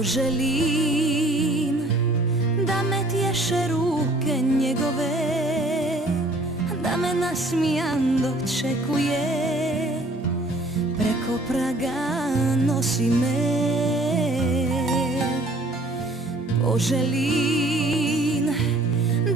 poželim da me tješe ruke njegove da me nasmijan dočekuje. Preko praga nosi me. Poželim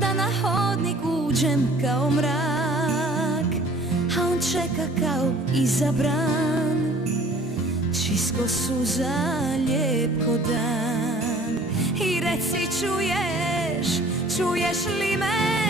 da na hodnik uđem kao mrak a on čeka kao izabran su za lijep kodan I reci čuješ, čuješ li me?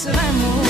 So I move.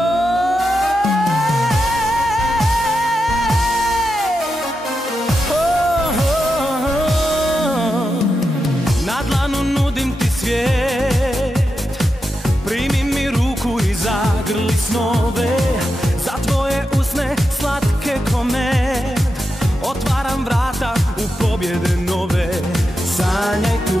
sanjaj tu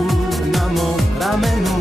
na mom ramenu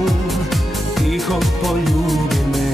Tiho poljubi me.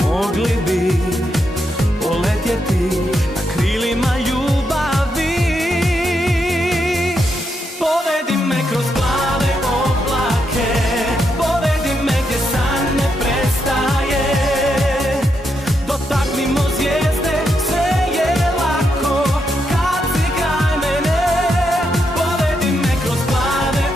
Mogli bi poletjeti na krilima ljubi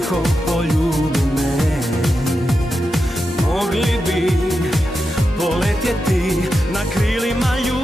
tiho poljubi me. Mogli bi poletjeti na krilima ljubi